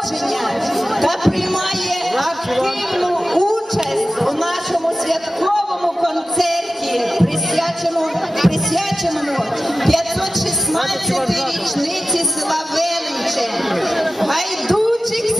народження та приймає активну участь у нашому святковому концерті, присвяченому, присвяченому 516 річниці села Величе. Гайдучих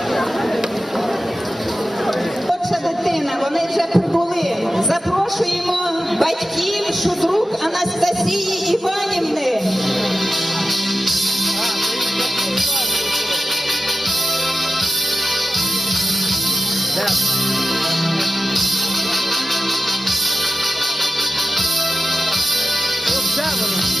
Traveling.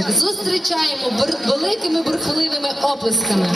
Зустрічаємо великими бурхливими оплесками.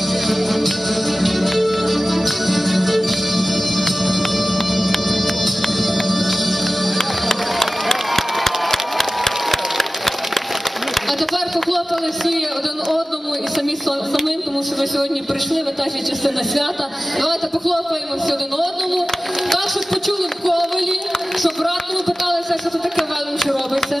Свята. Давайте похлопаємо всі один одному. Так, щоб почули в ковелі, щоб братому питалися, що тут таке велим що робиться.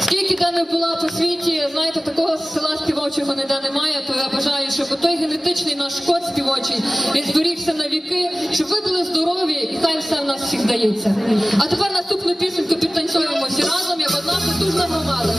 Скільки де не була по світі, знаєте, такого села співочого ніде немає, то я бажаю, щоб той генетичний наш код співочий він зберігся на віки, щоб ви були здорові і хай все в нас всіх вдається. А тепер наступну пісеньку підтанцюємо всі разом, як одна потужна громада.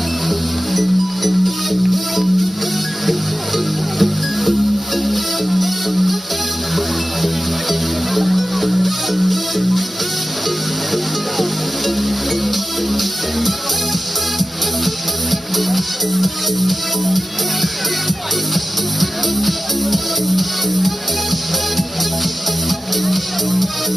Música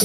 А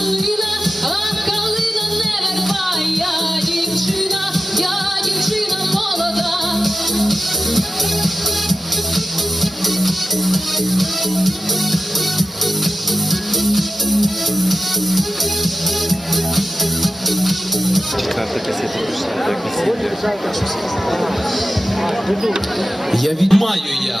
Я відмаю я.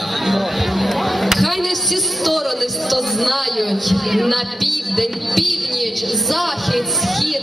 Хай не всі сторони сто знають на південь, північ, захід, схід.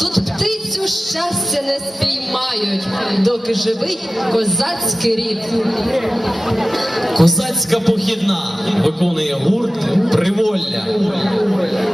Тут птицю щастя не спіймають, доки живий козацький рід. Козацька похідна виконує гурт приволля. Приволля.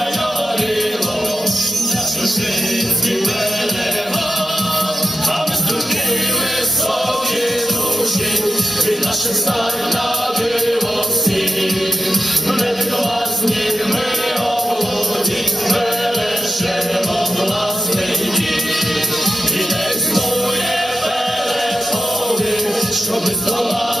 oh.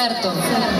Humberto.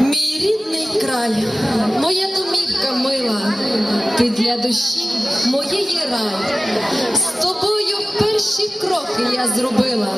Мій рідний край, моя домівка мила, ти для душі моєї рай. З тобою перші кроки я зробила,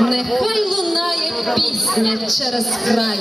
нехай лунає пісня через край.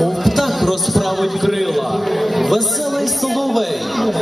Мов птах розправить крила, веселий соловей,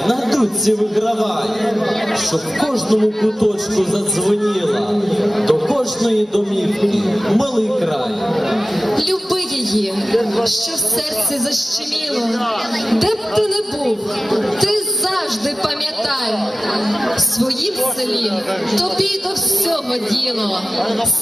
на дудці вигравай, щоб кожному куточку задзвоніла кожної домівки милий край. Люби її, що в серці защеміло, де б ти не був, ти завжди пам'ятай в своїм селі тобі до всього діло.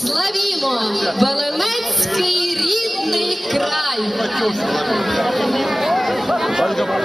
Славімо, Велемецький рідний край.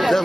Де